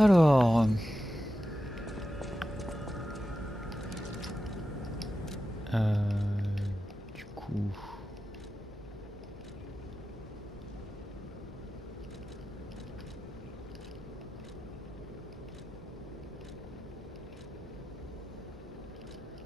Alors. Euh, du coup.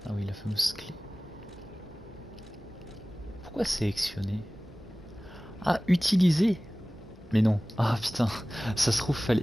Ah oui, la fameuse clé. Pourquoi sélectionner? Ah, utiliser Mais non. Ah putain, ça se trouve fallait...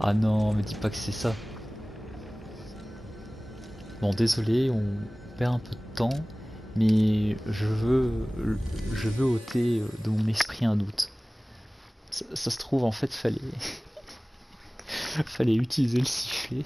Ah non, me dis pas que c'est ça. Bon, désolé, on perd un peu de temps, mais je veux, je veux ôter de mon esprit un doute. Ça, se trouve, en fait, fallait, fallait utiliser le sifflet.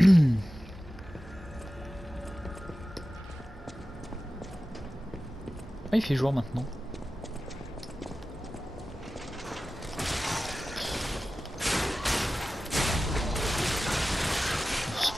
Ah, il fait jour maintenant.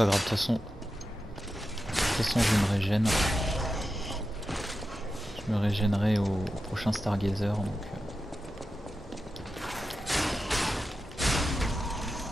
Pas grave, de toute façon. De toute façon, je me régène. Je me régénerai au, au prochain Stargazer. Donc, euh.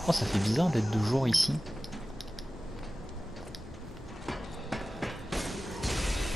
Oh, ça fait bizarre d'être de jour ici.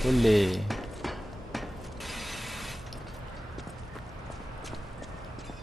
Olé.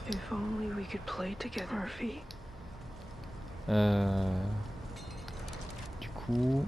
If only we could play together, Murphy. Euh... Coup...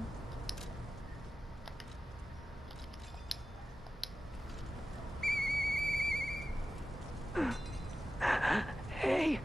Hey,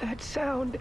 that sound.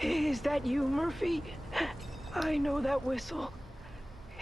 Is that you, Murphy? I know that whistle.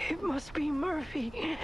It must be Murphy.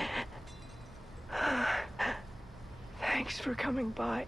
Thanks for coming by.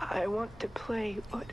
I want to play, but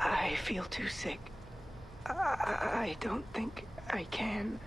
I feel too sick. I, don't think I can.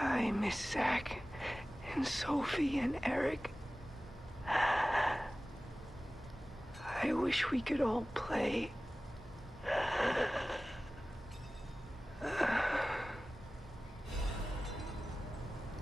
I miss Zach and Sophie and Eric. I wish we could all play.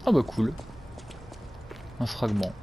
Ah bah cool. Un fragment.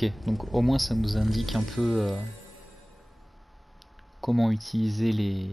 Ok, donc au moins ça nous indique un peu euh, comment utiliser les...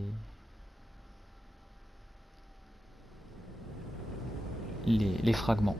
les fragments.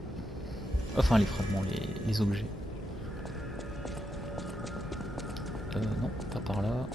Enfin les fragments, les, les objets. Euh, non, pas par là.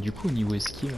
Du coup, au niveau esquive.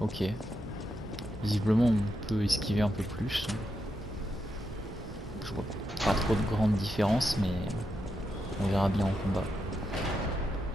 Ok. Visiblement, on peut esquiver un peu plus. Je vois pas trop de grandes différences, mais on verra bien en combat.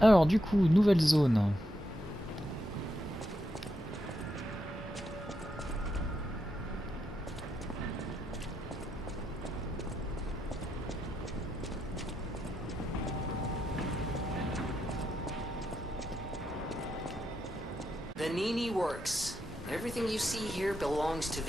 Alors, du coup, nouvelle zone.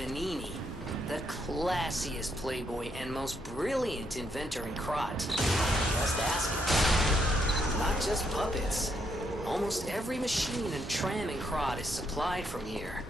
Vanini, the classiest playboy and most brilliant inventor in Krot. Just ask him. Not just puppets. Almost every machine and tram in Krot is supplied from here.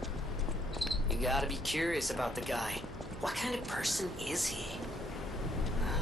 You gotta be curious about the guy. What kind of person is he?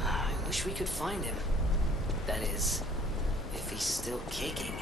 Ah, I wish we could find him. That is, if he's still kicking.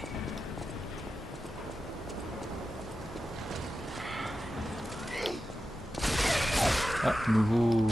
Ah, nouveau...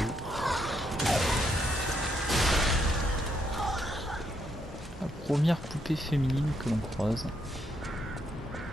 La première poupée féminine que l'on croise.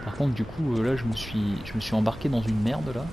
Par contre, du coup, euh, là, je me suis, je me suis embarqué dans une merde, là.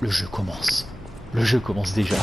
Le jeu commence. Le jeu commence déjà.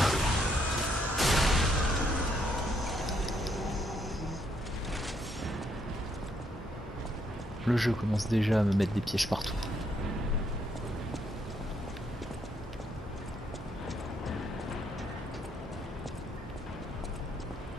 Le jeu commence déjà à me mettre des pièges partout.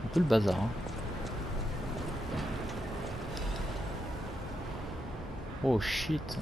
Un peu le bazar. Hein. Oh shit.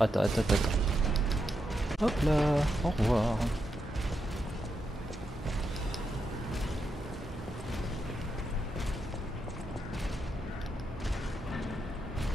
Attends, attends, attends. Hop là, au revoir.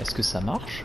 Est-ce que ça marche?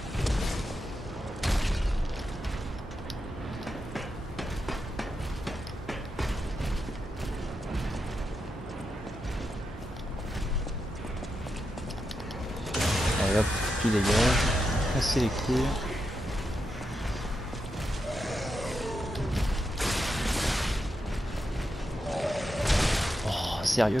Sérieux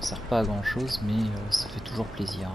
Ça sert pas à grand chose, mais euh, ça fait toujours plaisir.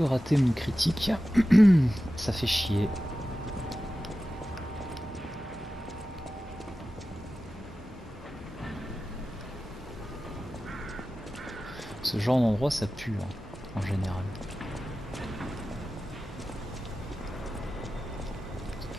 Peu raté mon critique, ça fait chier. Ce genre d'endroit ça pue hein, en général.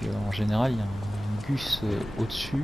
Parce en général il y a un gus euh, au-dessus.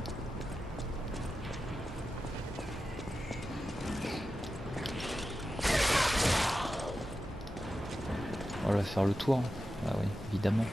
Va faire le tour. Ah oui, évidemment.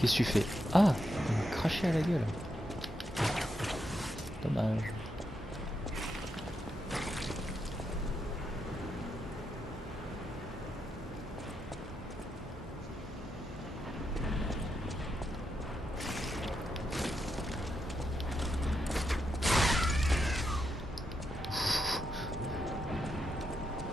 Qu'est-ce que tu fais? Ah Il m'a craché à la gueule. Dommage.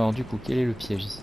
Alors du coup, quel est le piège ici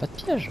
Pas de piège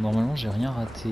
Normalement j'ai rien raté.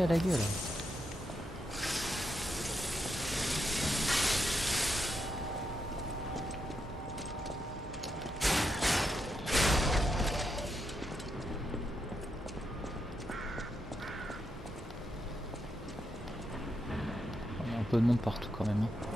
À la gueule. Un peu de monde partout quand même. hein.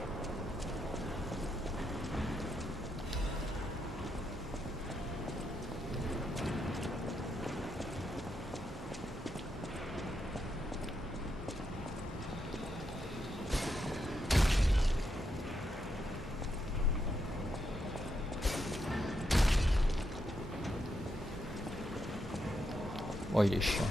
Oh, il est chiant.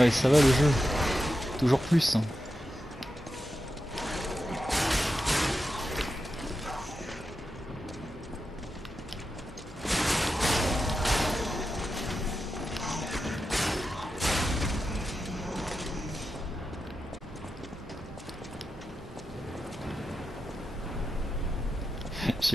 Ah ça va le jeu. Toujours plus. hein.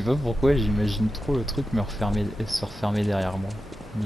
Sais pas pourquoi, j'imagine trop le truc me refermer, se refermer derrière moi. Mais...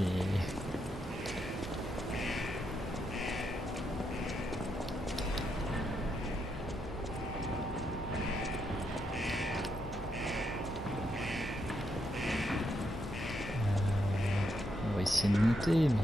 Euh, essayer de monter, mais...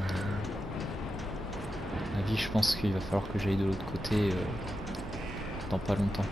À mon avis, je pense qu'il va falloir que j'aille de l'autre côté euh, dans pas longtemps.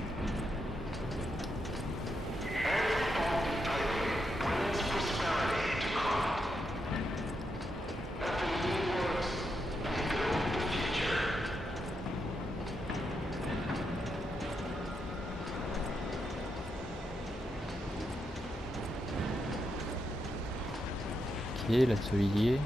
L'atelier.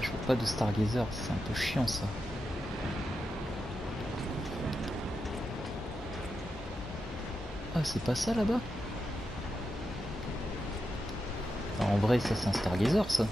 Je vois pas de Stargazer, c'est un peu chiant ça. Ah, c'est pas ça là-bas? En vrai, ça c'est un Stargazer ça.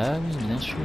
Bah oui, bien sûr.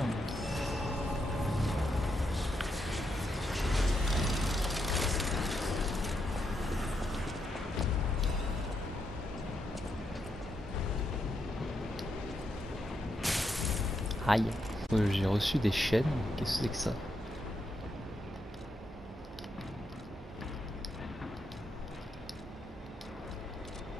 Aïe. Euh, J'ai reçu des chaînes. Qu'est-ce que c'est que ça?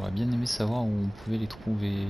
J'aurais bien aimé savoir où on pouvait les trouver.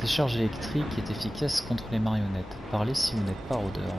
Décharge électrique est efficace contre les marionnettes. Parlez si vous n'êtes pas rôdeur.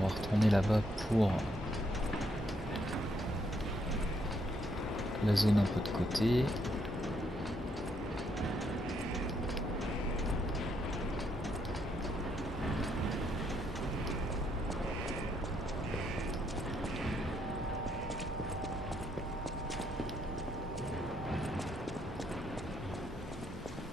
On va retourner là-bas pour la zone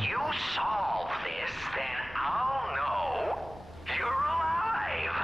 You solve this, then I'll know you're alive.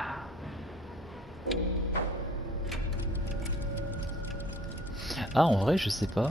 Ah, en vrai, je sais pas.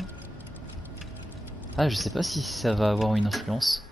Ah, je sais pas si ça va avoir une influence.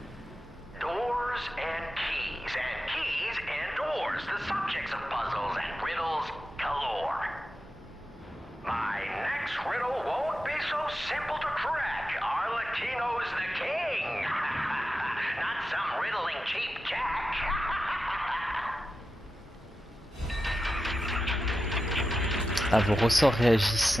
Réagissent.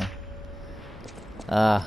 Ah.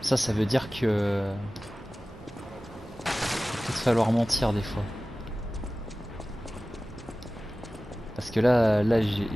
Ça, ça veut dire que... Peut-être falloir mentir des fois. Parce que là, là, j'ai-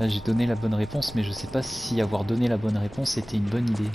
Là, j'ai donné la bonne réponse, mais je sais pas si avoir donné la bonne réponse était une bonne idée.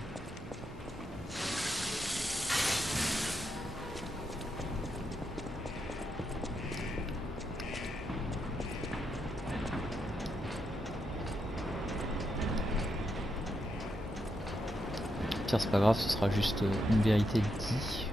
C'est pas grave, ce sera juste euh, une vérité dit.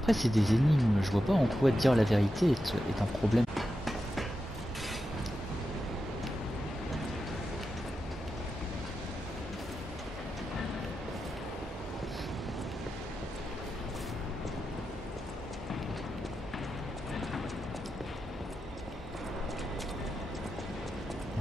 Après, c'est des énigmes, je vois pas en quoi dire la vérité est, est un problème.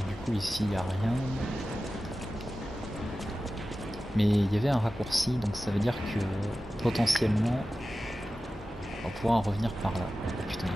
Du coup, ici, il n'y a rien. Mais il y avait un raccourci, donc ça veut dire que potentiellement on va pouvoir en revenir par là. Oh, putain,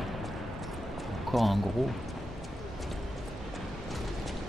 encore un gros.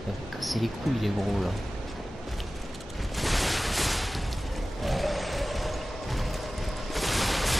Va casser les couilles les gros là.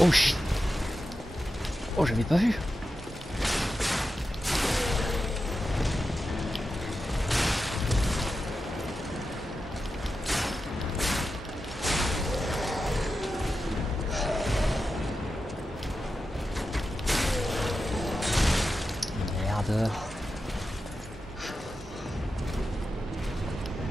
Oh shit Oh j'avais pas vu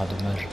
Ah, dommage.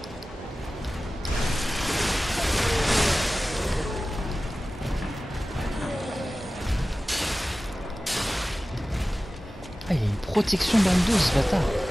Ah, il y a une protection le dos, ce bâtard.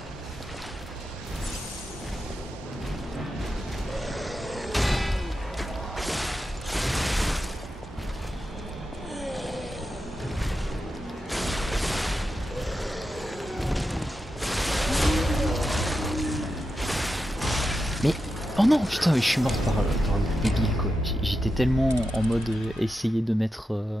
Suis mort par, par le débile quoi. J'étais tellement en mode euh, essayer de mettre. euh,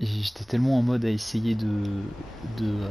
J'étais tellement en mode à essayer de. de. euh,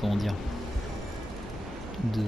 comment dire De.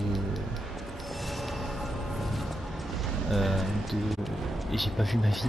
euh, de. Et j'ai pas vu ma vie.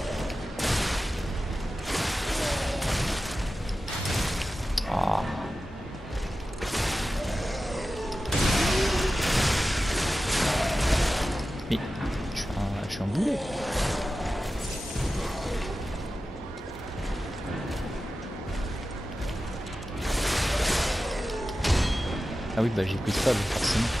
Ah oui bah j'ai plus de fable forcément.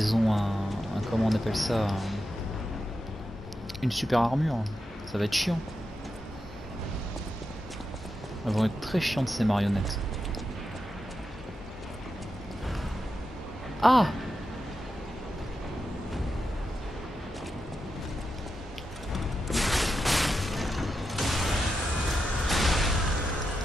Elles ont un, Comment on appelle ça un- Une super armure. Ça va être chiant. Elles vont être très chiantes ces marionnettes. Ah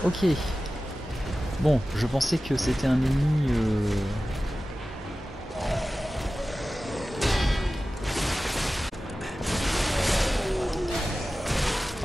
Ok. Bon, je pensais que c'était un ennemi. euh,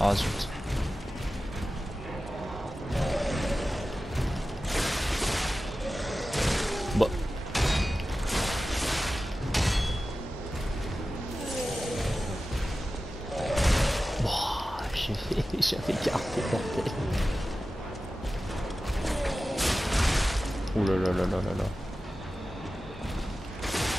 Ah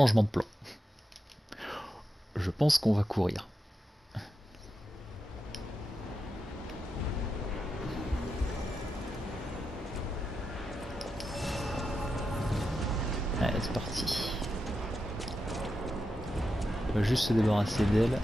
Changement de plan. Je pense qu'on va courir. Allez, c'est parti. On va juste se débarrasser d'elle.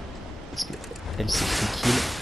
Parce qu'elle c'est free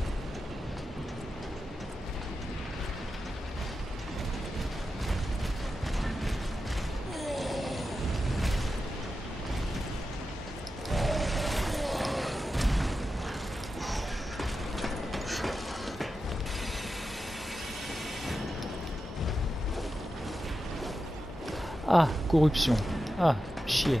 Ah, corruption. Ah, chier.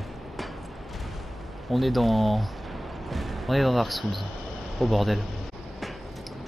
On est dans... On est dans Dark Souls. Oh bordel.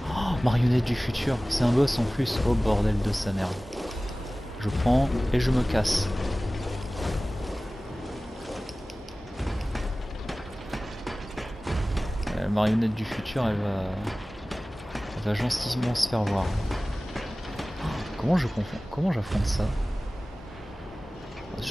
Oh, marionnette du futur. C'est un boss en plus. Oh bordel de sa merde. Je prends et je me casse. La marionnette du futur, elle va... Elle va gentiment se faire voir. Comment je Comment j'affronte ça?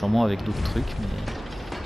Sûrement avec d'autres trucs,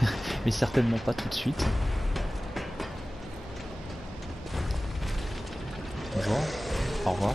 mais... certainement pas tout de suite. Bonjour. Au revoir.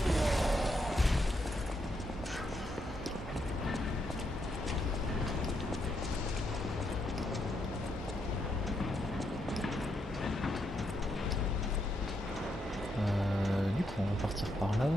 Euh, du coup, on va partir par là.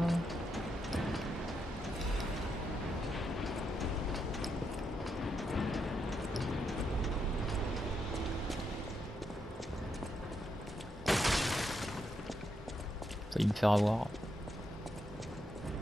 Failli me faire avoir.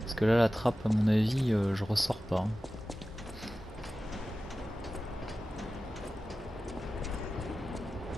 Parce que là, la trappe, à mon avis, euh, je ressors pas.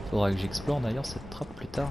Faudra que j'explore d'ailleurs cette trappe plus tard.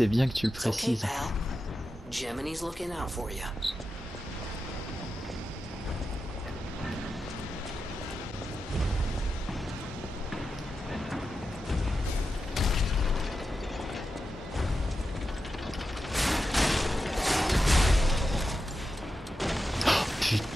C'est bien que tu le précises. you.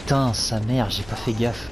Putain, sa mère, j'ai pas fait gaffe.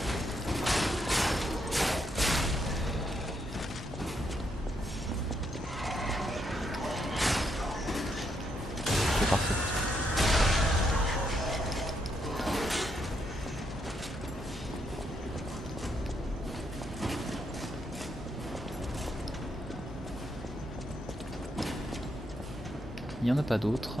Il n'y en a pas d'autres.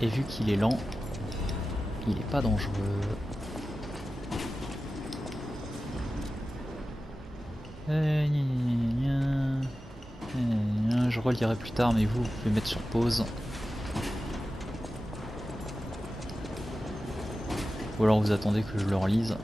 Et vu qu'il est lent, il est pas dangereux. Euh, Je relirai plus tard, mais vous, vous pouvez mettre sur pause. Ou alors vous attendez que je le relise.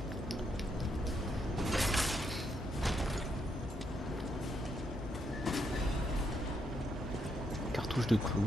Cartouche de clous.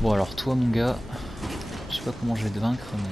Bon alors toi mon gars, je sais pas comment je vais te vaincre mais...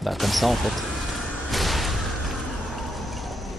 Bah ça en fait.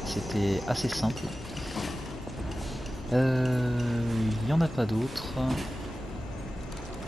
C'était assez simple. Euh, Il n'y en a pas d'autres.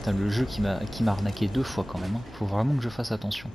Le jeu qui m'a qui m'a arnaqué deux fois quand même. hein. Faut vraiment que je fasse attention.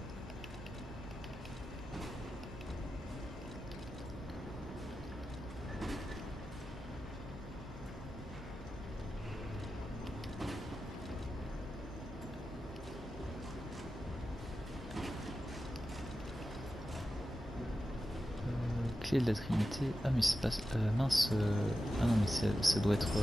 Euh, De la Trinité. Ah mais c'est pas... euh, mince. euh, Ah non mais ça doit être... euh,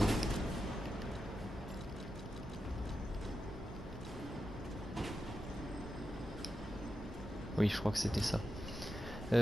Oui, je crois que c'était ça.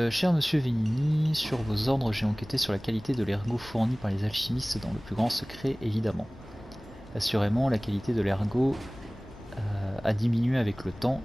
Cher monsieur Venini, sur vos ordres, j'ai enquêté sur la qualité de l'ergot fourni par les alchimistes dans le plus grand secret, évidemment. Assurément, la qualité de l'ergot a diminué avec le temps.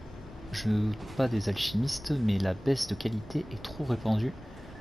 Je ne doute pas des alchimistes, mais la baisse de qualité est trop répandue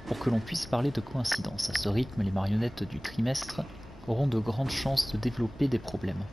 pour que l'on puisse parler de coïncidence. À ce rythme, les marionnettes du trimestre auront de grandes chances de développer des problèmes.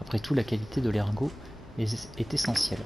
Après tout, la qualité de l'ergot est, essentielle.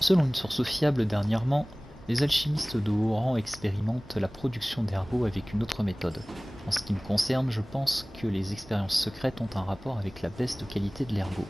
Selon une source fiable dernièrement, les alchimistes de haut rang expérimentent la production d'ergots avec une autre méthode. En ce qui me concerne, je pense que les expériences secrètes ont un rapport avec la baisse de qualité de l'ergot.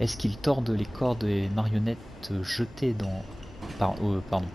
Est-ce qu'ils tordent les corps des marionnettes jetées dans... Par... euh, pardon.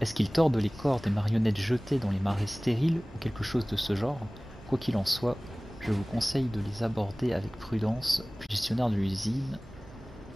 Est-ce qu'ils tordent les corps des marionnettes jetées dans les marais stériles ou quelque chose de ce genre? Quoi qu'il en soit, je vous conseille de les aborder avec prudence. Gestionnaire de l'usine,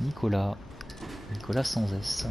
Nicolas. Nicolas sans S.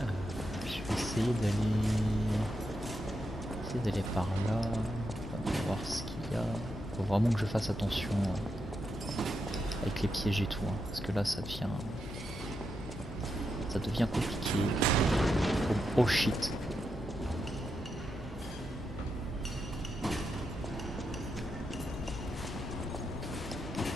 Euh, je vais essayer d'aller d'aller par là on va voir ce qu'il y a faut vraiment que je fasse attention euh, avec les pièges et tout hein, parce que là ça devient ça devient compliqué oh, oh shit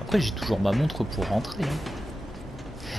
Après j'ai toujours ma montre pour rentrer. hein.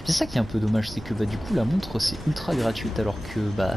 C'est ça qui est un peu dommage, c'est que bah du coup la montre c'est ultra gratuite alors que bah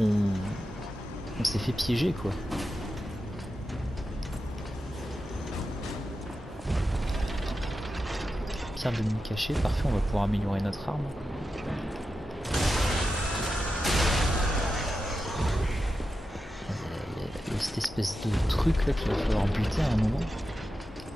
on, on s'est fait piéger quoi. De mine cachée, parfait, on va pouvoir améliorer notre arme. A- il y a cette espèce de truc là qu'il va falloir buter à un moment.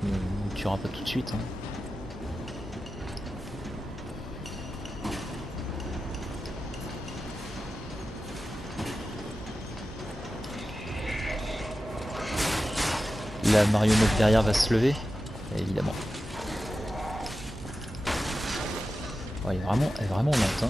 On ne tuera pas tout de suite. hein. la marionnette derrière va se lever, évidemment. Elle est vraiment, elle est vraiment lente. Hein.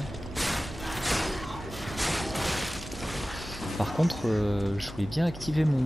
Par contre, euh, je voulais bien activer mon,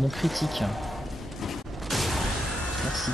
mon critique. Merci.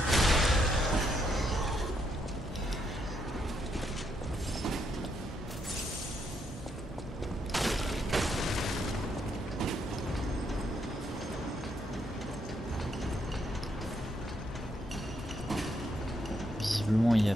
Visiblement, il n'y a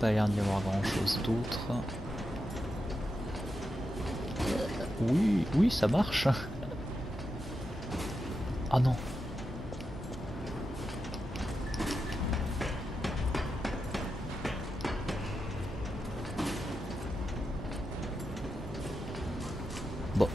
pas l'air d'y avoir grand chose d'autre. Oui, oui, ça marche. Ah non. Bon.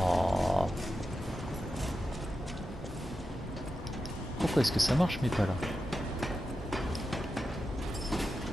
Oh. Pourquoi est-ce que ça marche mais pas là?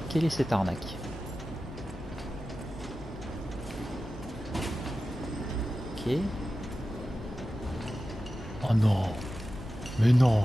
Quelle est cette arnaque? Oh non Mais non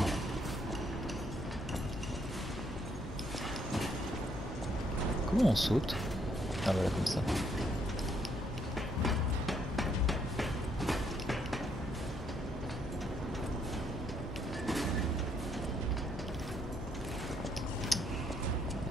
Comment on saute? Ah voilà comme ça.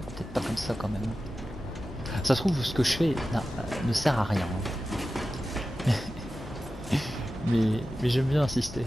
Peut-être pas comme ça quand même. Ça se trouve ce que je fais ne sert à rien. Mais mais j'aime bien insister.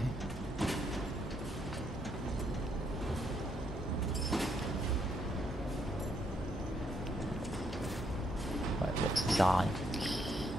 Ouais, bon, ça sert à rien.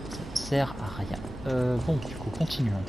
Ça sert à rien. Euh, bon, du coup, continuons.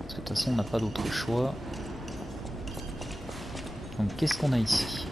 Parce que de toute façon, on n'a pas d'autre choix. Donc, qu'est-ce qu'on a ici?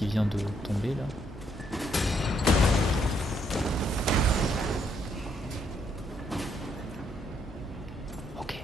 Qui vient de tomber là. Ok.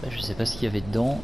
Bah, je sais pas ce qu'il y avait dedans.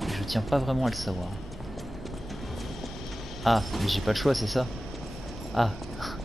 Je tiens pas vraiment à le savoir. Ah, mais j'ai pas le choix, c'est ça Ah.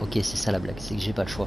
Ok, c'est ça la blague, c'est que j'ai pas le choix.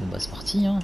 Bon bah c'est parti, hein.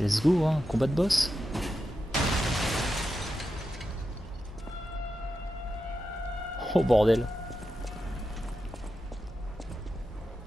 Let's go, hein. Combat de boss. Oh bordel.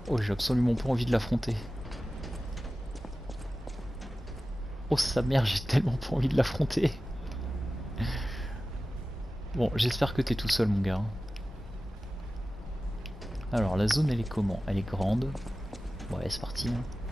Oh, j'ai absolument pas envie de l'affronter. Oh sa mère, j'ai tellement pas envie de l'affronter. Bon, j'espère que t'es tout seul mon gars. Alors la zone elle est comment? Elle est grande? Ouais c'est parti. hein.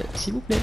Euh, S'il vous plaît.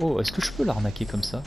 Oh, est-ce que je peux l'arnaquer comme ça?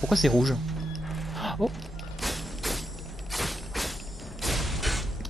Pourquoi c'est rouge? Oh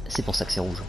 C'est pour ça que c'est rouge.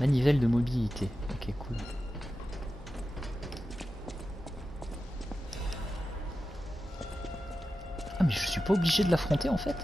Manivelle de mobilité. Ok, cool. Ah mais je suis pas obligé de l'affronter en fait.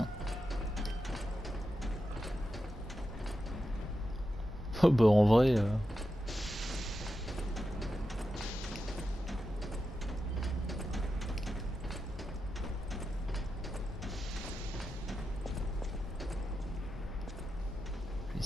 Oh bah en vrai... euh,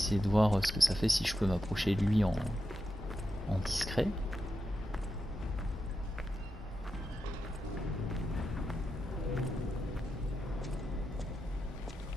essayer de voir ce que ça fait si je peux m'approcher de lui en, en discret.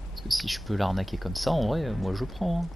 Parce que si je peux l'arnaquer comme ça, en vrai, moi je prends. hein.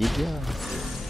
Oh les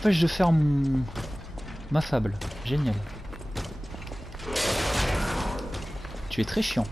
m'empêche de faire mon... ma fable. Génial. Tu es très chiant.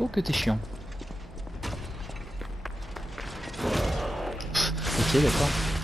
Oh que t'es chiant. Ok d'accord.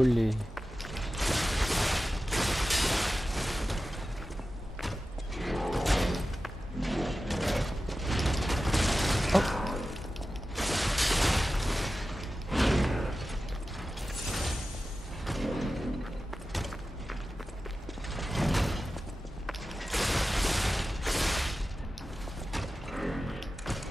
Olé. Ah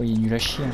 Bon, il est nul à chier. hein.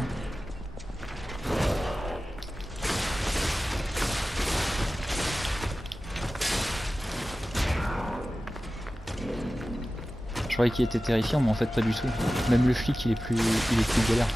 Je croyais qu'il était terrifiant, mais en fait pas du tout. Même le flic, il est plus, il est plus galère.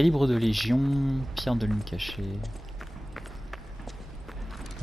Calibre de légion, pierre de lune cachée.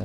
Euh,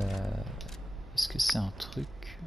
Est-ce que c'est un truc?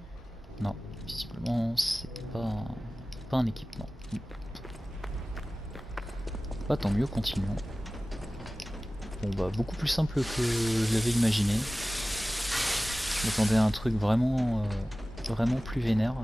Non, visiblement c'est pas un, équipement. Bah tant mieux, continuons. Bon bah beaucoup plus simple que je l'avais imaginé. Je m'attendais à un truc vraiment euh, vraiment plus vénère.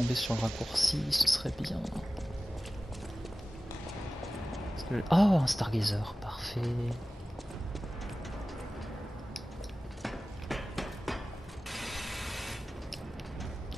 Retomber sur le raccourci, ce serait bien. Oh, un Stargazer, parfait.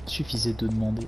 Suffisait de demander.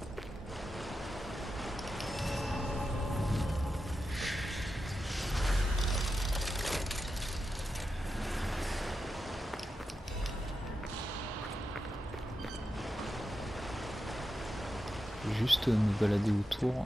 Je vais Juste me balader autour,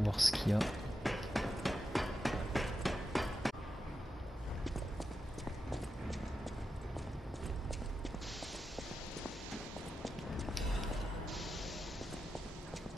voir ce qu'il y a.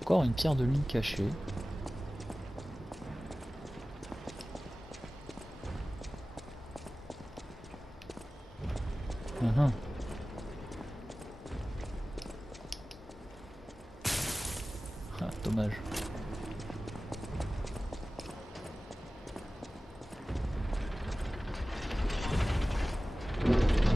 Encore une pierre de lune cachée. Mhm. Ah, dommage.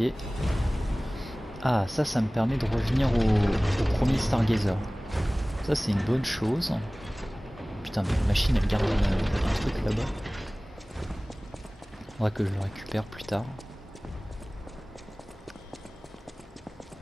Ok. Ah, ça, ça me permet de revenir au, premier Stargazer. Ça, c'est une bonne chose. Putain, mais la machine, elle garde un, un truc là-bas. Faudra que je le récupère plus tard.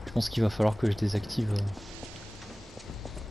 Je pense qu'il va falloir que je désactive euh,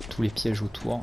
tous les pièges autour.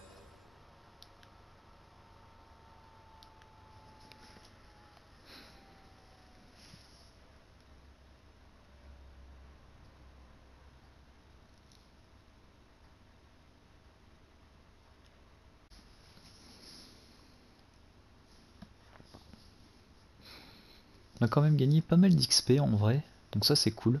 On a quand même gagné pas mal d'XP en vrai, donc ça c'est cool.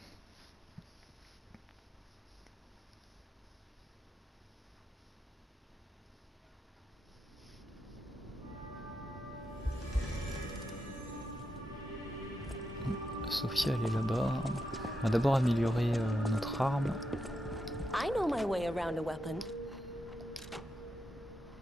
d'abord améliorer euh, notre arme. I know my way around a weapon.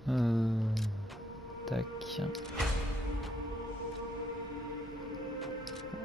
Euh, tac.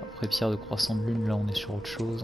Après pierre de croissant de lune, là on est sur autre chose.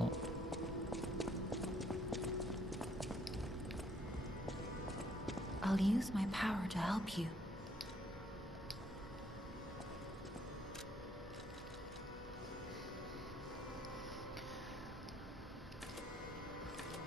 I'll use my power to help you.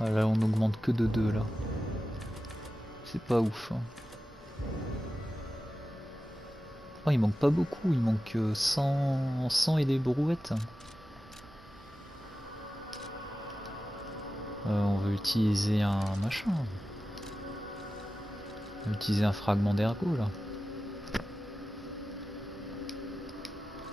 Ah, là on augmente que de 2 là. C'est pas ouf. hein. Oh il manque pas beaucoup, il manque euh, 100, 100 et des brouettes. Euh, on veut utiliser un machin. On veut utiliser un fragment d'ergot là.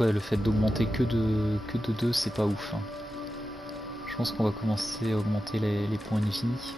Ouais, le fait d'augmenter que de que de 2, c'est pas ouf. hein. Je pense qu'on va commencer à augmenter les, points infinis.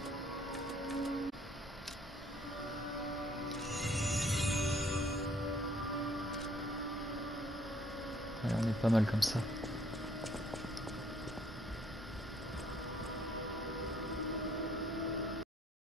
On est pas mal comme ça.